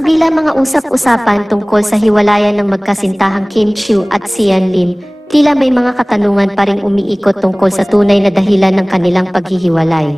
tila mga usap-usapan tungkol sa hiwalayan ng magkasintahang Kim Chiu at Sian Lim, tila may mga katanungan pa rin umiikot tungkol sa tunay na dahilan ng kanilang paghihiwalay.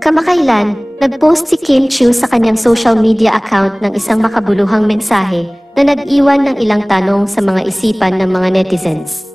Kamakailan, nag-post si Kim Chiu sa kanyang social media account ng isang makabuluhang mensahe na nag-iwan ng ilang tanong sa mga isipan ng mga netizens.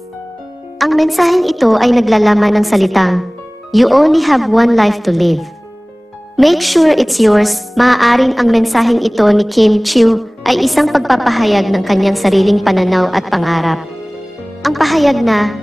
Ang mensaheng ito ay naglalaman ng salitang, You only have one life to live. Make sure it's yours. Maaaring ang mensaheng ito ni Kim Chiu ay isang pagpapahayag ng kanyang sariling pananaw at pangarap. Ang pahayag na,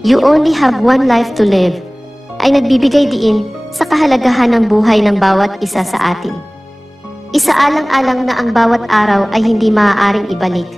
You only have one life to live, ay nagbibigay diin sa kahalagahan ng buhay ng bawat isa sa atin. Isaalang-alang na ang bawat araw ay hindi maaaring ibalik.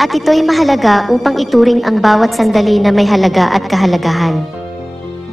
At ito'y mahalaga upang ituring ang bawat sandali na may halaga at kahalagahan.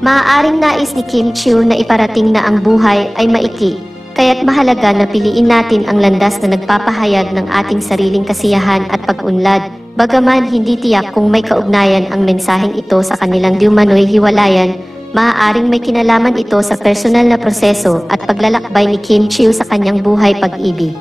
Maaaring nais ni Kim Chiu na iparating na ang buhay ay maikli, kaya't mahalaga na piliin natin ang landas na nagpapahayag ng ating sariling kasiyahan at pag-unlad, bagaman hindi tiyak kung may kaugnayan ang mensaheng ito sa kanilang diumanoy hiwalayan, maaaring may kinalaman ito sa personal na proseso at paglalakbay ni Kim Chiu sa kanyang buhay pag-ibig.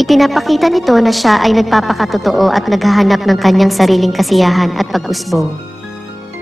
Ipinapakita nito na siya ay nagpapakatotoo at naghahanap ng kanyang sariling kasiyahan at pag-usbong.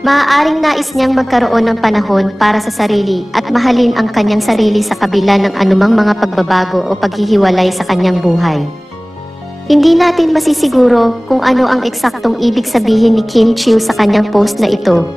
Maaaring nais niyang magkaroon ng panahon para sa sarili at mahalin ang kanyang sarili sa kabila ng anumang mga pagbabago o paghihiwalay sa kanyang buhay. Hindi natin masisiguro kung ano ang eksaktong ibig sabihin ni Kim Chiu sa kanyang post na ito.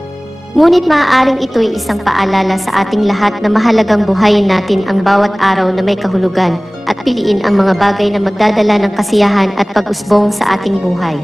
Ngunit maaaring ito'y isang paalala sa ating lahat na mahalagang buhayin natin ang bawat araw na may kahulugan at piliin ang mga bagay na magdadala ng kasiyahan at pag-usbong sa ating buhay.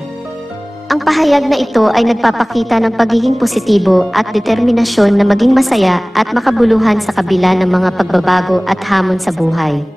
Ang pahayag na ito ay nagpapakita ng pagiging positibo at determinasyon na maging masaya at makabuluhan sa kabila ng mga pagbabago at hamon sa buhay.